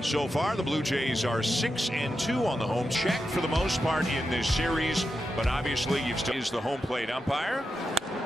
So far, the Blue Jays are six and two on the home check for the most part in this series, but obviously you've still is the home plate umpire,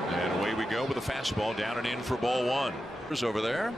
and away we go with a fastball down and in for ball one. Here's over there.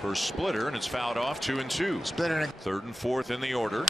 First splitter, and it's fouled off two and two. Splitter. Third and fourth in the order.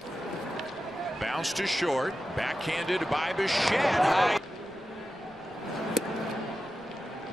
Bounce to short, backhanded by Bichette.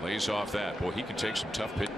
Lays off that. Boy, he can take some tough pitch.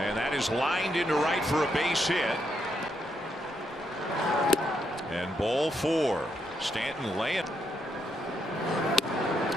And that is lined into right for a base hit. And ball four. Stanton laying.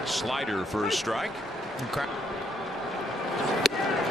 Slider for a strike. Okay.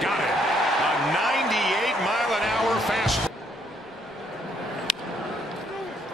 Got it. A 98 mile an hour fast.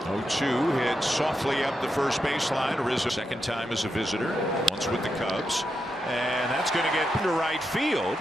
0-2 hit softly up the first baseline. Rizzo second time as a visitor. Once with the Cubs. And that's going to get to right field.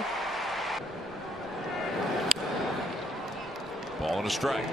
Ball and a strike.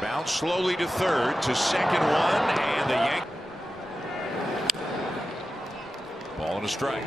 Bounce slowly to third to second one and the Yank. Ball and a strike.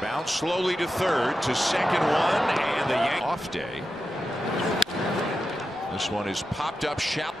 Bounce slowly to third to second one and the Yank off day. This one is popped up shallow.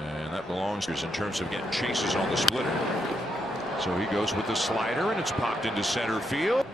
And that belongs in terms of getting chases on the splitter. So he goes with the slider and it's popped into center field.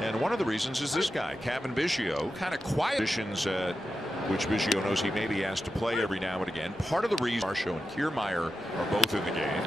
And one of the reasons is this guy, Cavan Biggio, kind of quiet positions, which Biggio knows he may be asked to play every now and again. Part of the reason Marshall and Kiermaier are both in the game.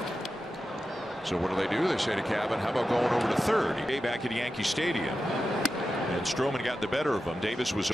So what do they do? They say to Cavan, how about going over to third? He back at Yankee Stadium. And Stroman got the better of him. Davis was.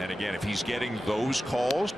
And again, if he's getting those calls.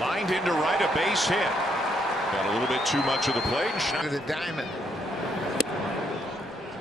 Lined into right, a base hit. Got a little bit too much of the plate. And shot to the diamond.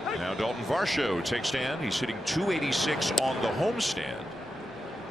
Now Dalton Varsho takes stand. He's hitting 286 on the homestand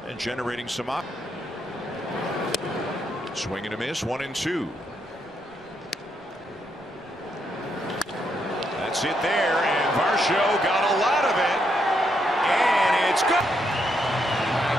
and generating some op. Swing and a miss, one and two. That's it there, and Varsho got a lot of it, and it's good.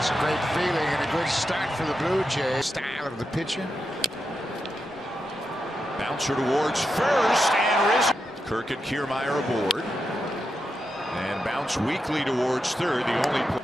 That's a great feeling and a good start for the Blue Jays. Style of the pitcher. Bouncer towards first, and Rizzo. Kirk and Kiermaier aboard. And bounce weakly towards third, the only play.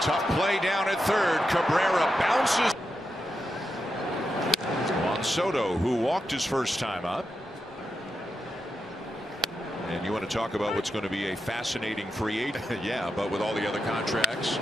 Tough play down at third. Cabrera bounces. Juan Soto, who walked his first time up. You want to talk about what's going to be a fascinating free agent. yeah, but with all the other contracts.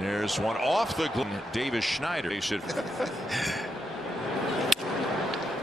There's one off the Davis Schneider. They should.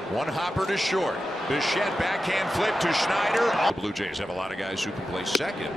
one hopper to short. Bichette backhand flip to Schneider. The Blue Jays have a lot of guys who can play second.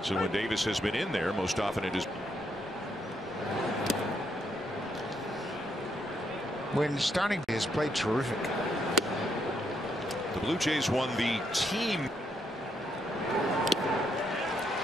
So when Davis has been in there, most often it is. When starting his played terrific. Blue Jays won the team.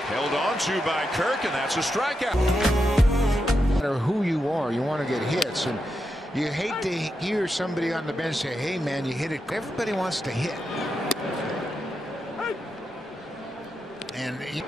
Held on to by Kirk, and that's a strikeout. No matter who you are, you want to get hits. And you hate to hear somebody on the bench say, hey, man, you hit it. Everybody wants to hit. And he,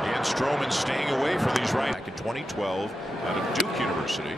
Again, Stroman staying away from these right back in 2012 out of Duke University.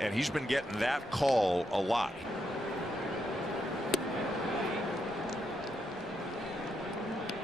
And he's been getting that call a lot.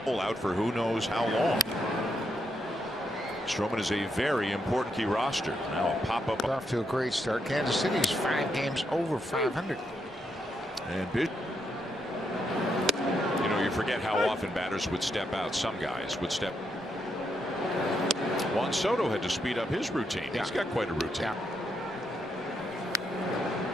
Pull out for who knows how long. Stroman is a very important key roster. Now a pop up off to a great start. Kansas City's five games over 500. And Bish you know, you forget how often batters would step out. Some guys would step. Juan Soto had to speed up his routine. Yeah. He's got quite a routine. Yeah.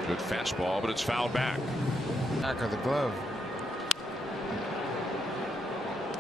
Good fastball, but it's fouled back. Back of the glove.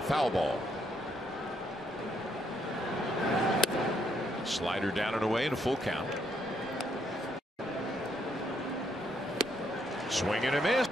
Foul ball. Slider down and away in a full count. Swing and a miss.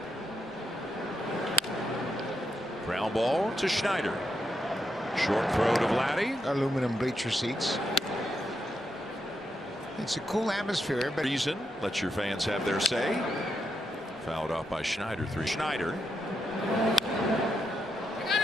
Ground ball to Schneider. Short throw to Vladdy. Aluminum bleacher seats. It's a cool atmosphere, but Reason. Let your fans have their say. Fouled off by Schneider. Three. Schneider.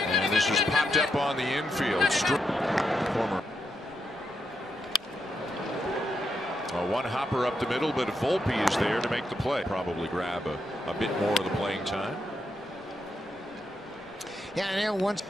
And this has popped up on the infield. Former. Uh, one hopper up the middle, but Volpe is there to make the play. Probably grab a, a bit more of the playing time. Yeah, and once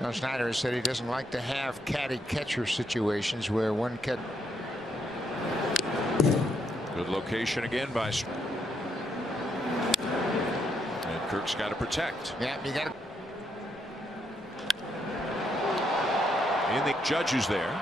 John Schneider has said he doesn't like to have caddy catcher situations where one cat. Good location again by. And Kirk's got to protect. Yeah, you got to. In the judges there.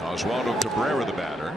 Oswaldo Cabrera the batter.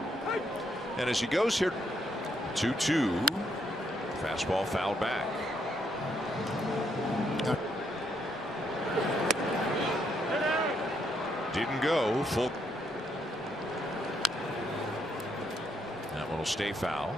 And as he goes here 2-2 fastball fouled back. Didn't go full. That one will stay foul.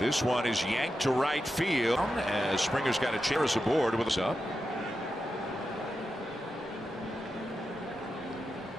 This one is yanked to right field as Springer's got a chance aboard with us up.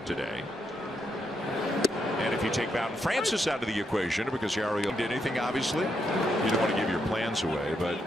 Today. And if you take Bowden Francis out of the equation because Yari did anything, obviously, you don't want to give your plans away, but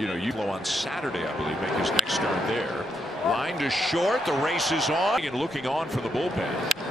you know, you blow on Saturday, I believe, make his next start there. Line to short, the race is on and looking on for the bullpen.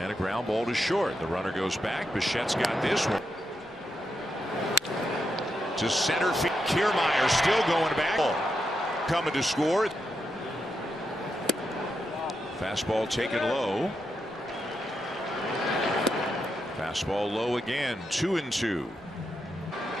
And a ground ball to short. The runner goes back. Bichette's got this one to center field. Kiermaier still going back. Coming to score. Fastball taken low. Fastball low again. Two and two.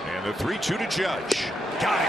And the 3 2 to Judge. Got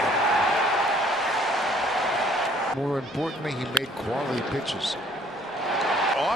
it. More importantly, he made quality pitches.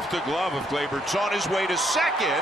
Off the glove of Gleyber. It's on his way to second.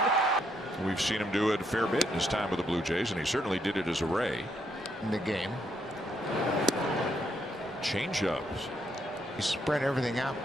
We've seen him do it a fair bit in his time with the Blue Jays, and he certainly did it as a Ray in the game. Changeups. He spread everything out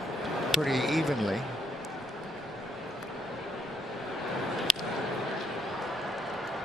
pretty evenly.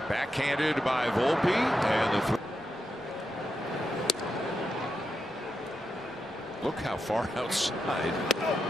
Backhanded by Volpe and the Look how far outside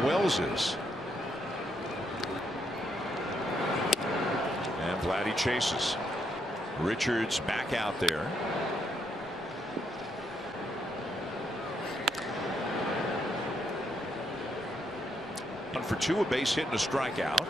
Wells is. And Vladdy chases. Richards back out there. One for two, a base hit and a strikeout.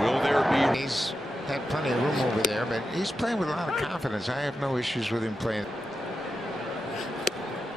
Will there be? He's had plenty of room over there, but he's playing with a lot of confidence. I have no issues with him playing.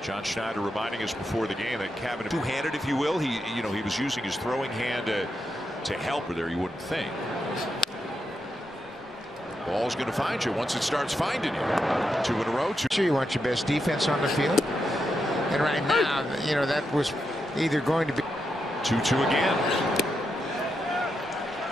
John Schneider reminding us before the game that Cavan two-handed, if you will. He, you know, he was using his throwing hand to, to help her there. You wouldn't think. Ball's going to find you once it starts finding you. Two in a row. Two. Sure, you want your best defense on the field. And right now, you know, that was either going to be 2 2 again.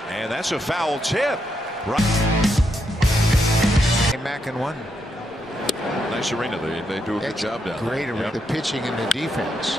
And that's a foul tip. Right. Came back and won. Nice arena. They, they do a That's good job down Great there. arena. Yep. The pitching and the defense.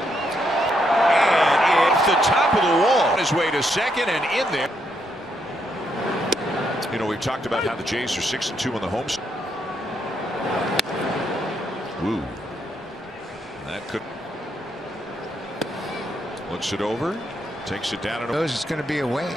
It's the top of the wall. On his way to second and in there. You know, we've talked about how the Jays are 6 and 2 on the home. Woo. That could looks it over, takes it down and knows it's going to be away.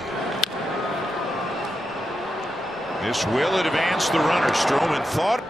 This will advance the runner. Stroman thought.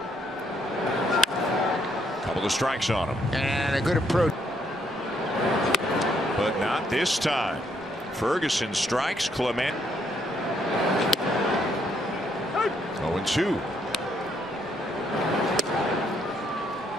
Couple of strikes on him. And a good approach. This time. Ferguson strikes Clement. 0 and 2.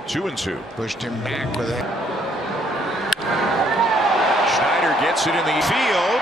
2 and 2. Pushed him back with it. Schneider gets it in the field,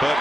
but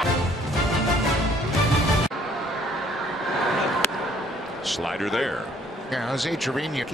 slider there. Yeah, Jose Trevino.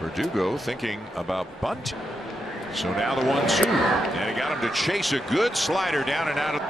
Verdugo thinking about bunt. So now the one two and he got him to chase a good slider down and out of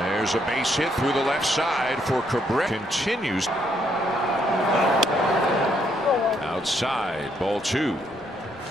there's a base hit through the left side for Cabrera. Continues. Outside ball two.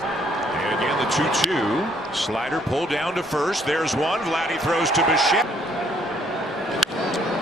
And again the 2-2 slider pulled down to first. There's one. Vladdy throws to Bichette.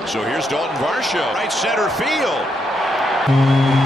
So here's Dalton Varsho. Right center field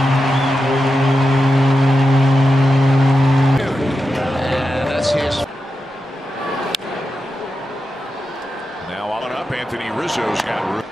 Pacho's got room.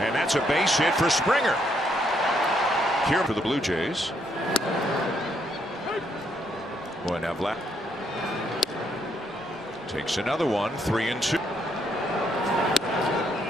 And that's a base hit for Springer. Here for the Blue Jays. Boy, now Vlad takes another one, three and two.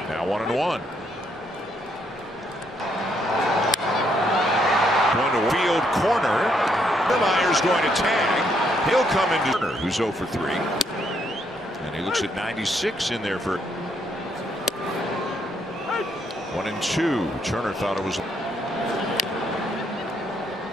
Now one and one. One to field corner. Myers going to tag. He'll come into Turner, who's 0 for 3. And he looks at 96 in there for one and two. Turner thought it was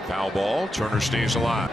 foul ball. Turner stays alive.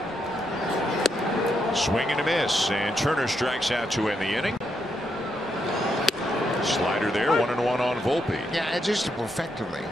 Swing and a miss, and Turner strikes out to end the inning. Slider there, one and one on Volpe. Yeah, adjustable effectively.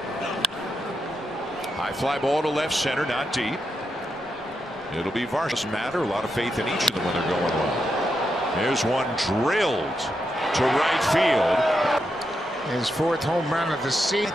High fly ball to left center, not deep. It'll be. Doesn't matter. A lot of faith in each of them when they're going well. There's one drilled to right field. His fourth home run of the season.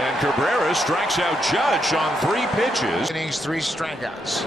And Cabrera strikes out Judge on three pitches. Innings, three strikeouts.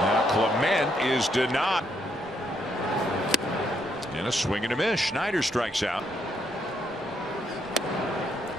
Now Clement is denied. And a swing and a miss. Schneider strikes out.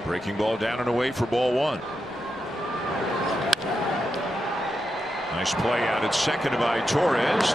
Breaking ball down and away for ball one. Nice play out at second by Torres.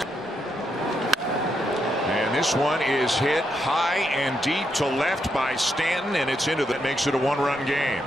And this one is hit high and deep to left by Stanton, and it's into that makes it a one run game.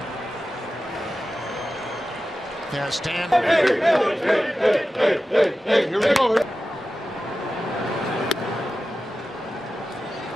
Yeah, Stan.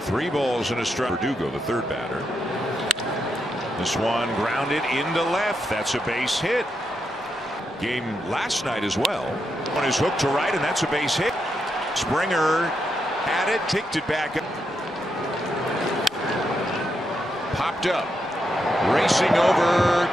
Three balls and a strike. Verdugo, the third batter. This one grounded into left. That's a base hit. Game last night as well. One is hooked to right, and that's a base hit. Springer had it, kicked it back up. Popped up. Racing over.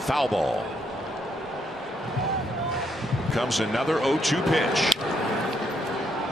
Foul ball. Comes another 0-2 pitch.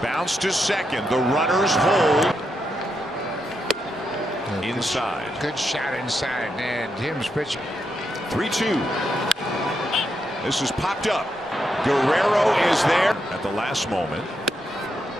Bounce to second. The runners hold inside. Good shot inside, and Tim's pitching. 3-2. This is popped up. Guerrero is there at the last moment.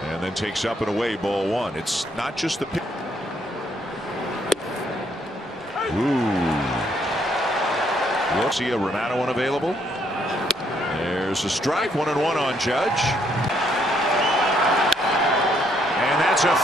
And then takes up and away ball one. It's not just the pitch. Ooh. We'll see a Romano unavailable. There's a strike. One and one on Judge. And that's a.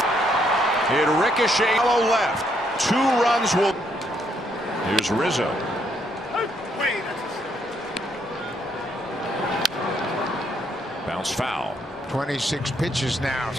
It ricocheted left. Two runs will. Here's Rizzo. Foul. 26 pitches now.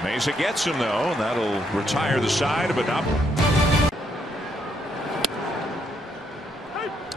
Mayza gets him though, and that'll retire the side, but not.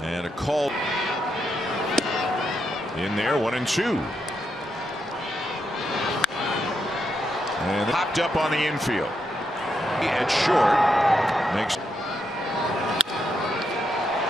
And a call in there, one and two. And popped up on the infield. He at short makes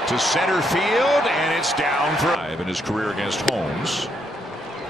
to center field, and it's down for five in his career against Holmes.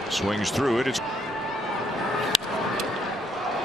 Swings through it. It's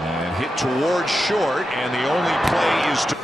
and hit towards short, and the only play is to.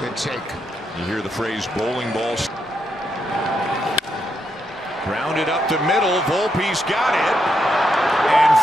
Good take. You hear the phrase bowling ball. Grounded up the middle. Volpe's got it.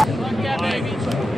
And Look at baby.